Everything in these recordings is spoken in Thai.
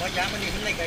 ว่ายางมันนี่มันไม่ไกล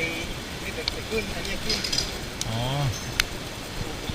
ไม่ไกลขึ้นอันนี้ขึ้นอ๋อ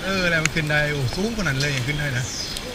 เออแล้วมันขึ้นได้โอ้สูงขนาดเลยยังขึ้นได้นะ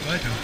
เฮ้ยจัง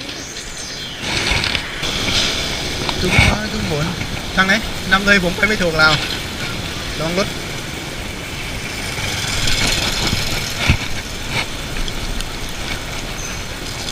จุ๊บมาจุ๊บฝนทางไหนนำเลยผมไปไม่ถูกเราลองรถ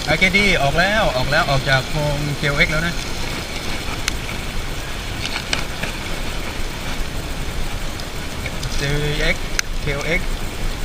โอเคดีออกแล้วออกแล้วออกจากโครงเ l x แล้วนะ CX KOX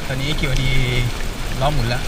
ตอนนี้ QD ล้อหมุนแล้ว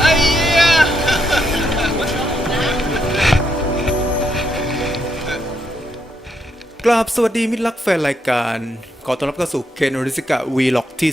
ไอ้เหี้ยกราบสวัสดีมิตรรักแฟนรายการ ขอต้อนรับเข้าสู่เคนอริสกะวีล็อกที่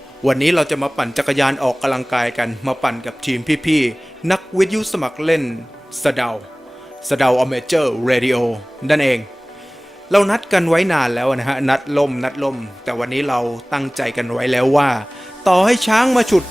34 วันนี้เราจะมาปั่นจักรยานออกกำลังกายกัน มาปั่นกับทีมพี่ๆ นักวิทยุสมัครเล่นสเดาสเดาอเมเจอร์เรดิโอนั่นเอง เรานัดกันไว้นานแล้วนะฮะ นัดล่มนัดล่ม แต่วันนี้เราตั้งใจกันไว้แล้วว่า ต่อให้ช้างมาฉุด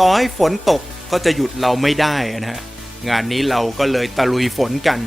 ต่อให้ฝนตกก็จะหยุดเราไม่ได้นะฮะ งานนี้เราก็เลยตะลุยฝนกัน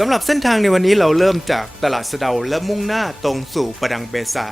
สำหรับเส้นทางในวันนี้เราเริ่มจากตลาดสะเดาและมุ่งหน้าตรงสู่ประดังเบซา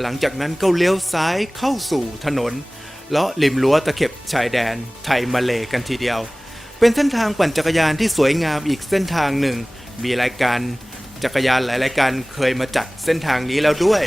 หลังจากนั้นก็เลี้ยวซ้ายเข้าสู่ถนนเลาะริมรั้วตะเข็บชายแดน ไทยมาเลกันทีเดียว เป็นเส้นทางปั่นจักรยานที่สวยงามอีกเส้นทางหนึ่ง มีรายการจักรยานหลายรายการเคยมาจัดเส้นทางนี้แล้วด้วย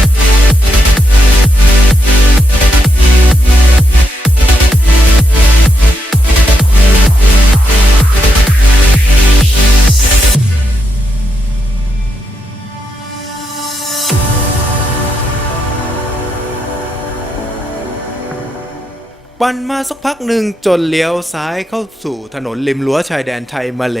ปั่นมาสักพักหนึ่งจนเลี้ยวซ้ายเข้าสู่ถนนริมรั้วชายแดนไทยมาเล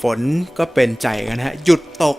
ฝนก็เป็นใจกันฮะ หยุดตก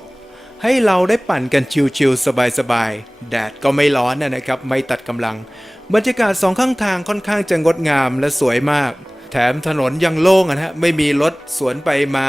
ให้เราได้ปั่นกันชิวๆสบายๆ แดดก็ไม่ร้อนนะครับ ไม่ตัดกำลัง บรรยากาศสองข้างทางค่อนข้างจะงดงามและสวยมาก แถมถนนยังโล่งนะฮะ ไม่มีรถสวนไปมา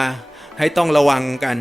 ให้ต้องระวังกัน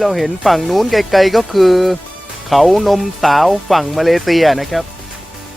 ที่เราเห็นฝั่งนู้นไกลๆก็คือ เขานมสาวฝั่งมาเลเซียนะครับ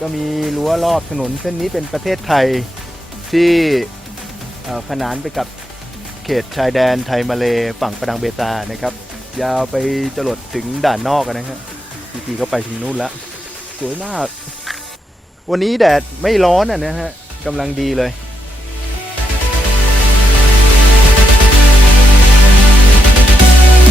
ก็มีรั้วรอบถนนเส้นนี้เป็นประเทศไทยที่ขนานไปกับเขตชายแดนไทยมาเลฝั่งประดังเบตานะครับ ยาวไปจรดถึงด่านนอกอะนะฮะทีทีก็ไปถึงนู่นแล้วสวยมาก วันนี้แดดไม่ร้อนอะนะฮะกำลังดีเลย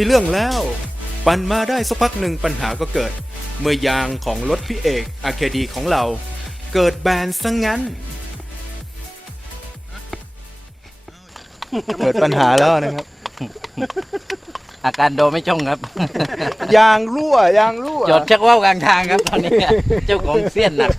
มีเรื่องแล้ว ปั่นมาได้สักพักหนึ่งปัญหาก็เกิด เมื่อยางของรถพี่เอกอาเคดีของเรา เกิดแบนซะงงั้น เกิดปัญหาแล้วนะครับ อาการโดไม่ชงครับ ยางรั่วยางรั่ว จอดชักว่าวกลางทางครับตอนนี้ เจ้าของเสี้ยนหนัก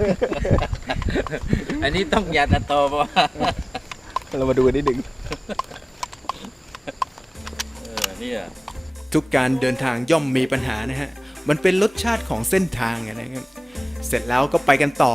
อันนี้ต้องยาตะโตเพราะว่าเรามาดูกันนิดหนึ่ง เออเนี่ย ทุกการเดินทางย่อมมีปัญหานะฮะ มันเป็นรสชาติของเส้นทางอะนะครับ เสร็จแล้วก็ไปกันต่อ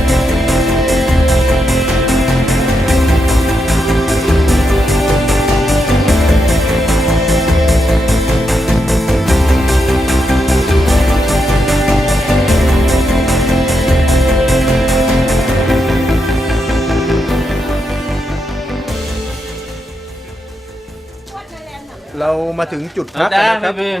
มาถึงจุดพักได้แล้วนะคไม่รับเป็น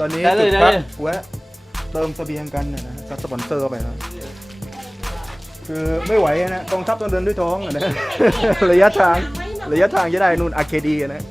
ตอนนี้ได้เลยจุดพักได้เลย แวะเติมเสบียงกันนะนะก็สปอนเซอร์ไปนะคือไม่ไหวนะกองทัพต้องเดินด้วยท้องอะนะ ระยะทางระยะทางจะได้นู่นอาเคดีนะ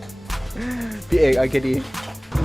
พี่เอกอาเคดี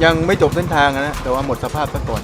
ยังไม่จบเส้นทางอะนะ แต่ว่าหมดสภาพซะก่อน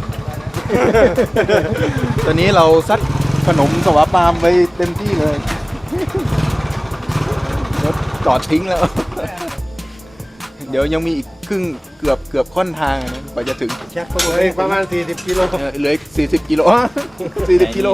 ตอนนี้เราซัดขนมสวาปามไปเต็มที่เลยรถจอดทิ้งแล้ว เดี๋ยวยังมีอีกครึ่งเกือบเกือบค่อนทางนะกว่าจะถึงแจ็คประมาณ 40กิโลเออเหลือสี่สิบกิโลสี่สิบกิโล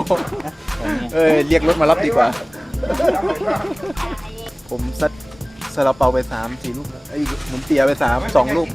เอ้ยเรียกรถมารับดีกว่า ผมซัดซาลาเปาไปสามสี่ลูกไอ้ขนมเปียะไปสามสองลูก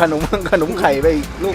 ขนมขนมไข่ไปอีกลูก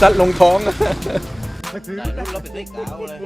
ซัดลงท้องได้รุ่นเราไปได้กาวเลย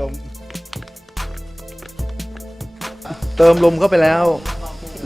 ลม เติมลมเข้าไปแล้ว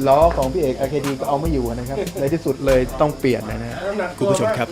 ล้อของพี่เอกอาเคดีก็เอาไม่อยู่นะครับ ในที่สุดเลยต้องเปลี่ยนนะฮะคุณผู้ชมครับ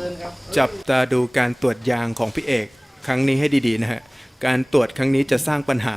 จับตาดูการตรวจยางของพี่เอก ครั้งนี้ให้ดีๆนะฮะ การตรวจครั้งนี้จะสร้างปัญหา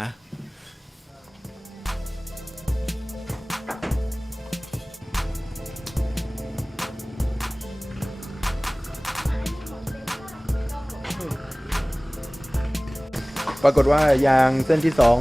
ปรากฏว่ายางเส้นที่สอง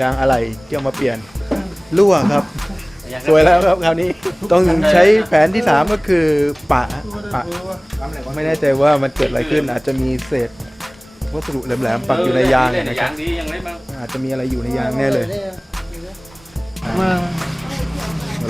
ยางอะไรที่เอามาเปลี่ยน รั่วครับ สวยแล้วครับคราวนี้ต้องใช้แผนที่สามก็คือปะปะ ไม่แน่ใจว่ามันเกิดอะไรขึ้น อาจจะมีเศษวัสดุแหลมๆปักอยู่ในยางนะคยารับงดียังไงบ้างอาจจะมีอะไรอยู่ในยางแน่เลยมา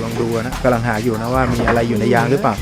ลองดูนะกำลังหาอยู่นะว่ามีอะไรอยู่ในยางหรือเปล่า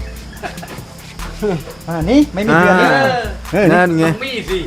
อ่านี่ไม่มีเดือนนี้อ่านั่นไงมีสิ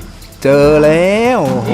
เจอแล้วโห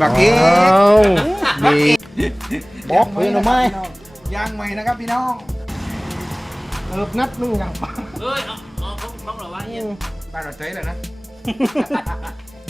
บักเอว้าวมีบอกเพื่อนหรือไม่ยางใหม่นะครับพี่น้องเอิบนัดนู่นอย่างปังเอ้ยเอาเอาเขาเขาบอกว่าเนี่ยบ้านเราใจเลยนะ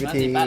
วิธีการ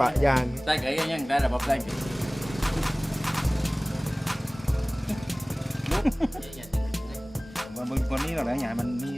ปะยางได้ไก่ยังได้ระบบได้วันมึงวันนี้เราแล้วอย่างมันมี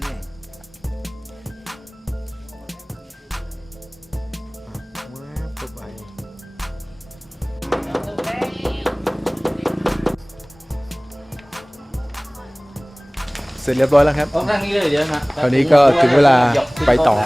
ร็จเรียบร้อยแล้วครับ ออกทางนี้เลยเดี๋ยวนะคราวนี้ก็ถึงเวลาไปต่อ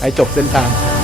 ให้จบเส้นทางเ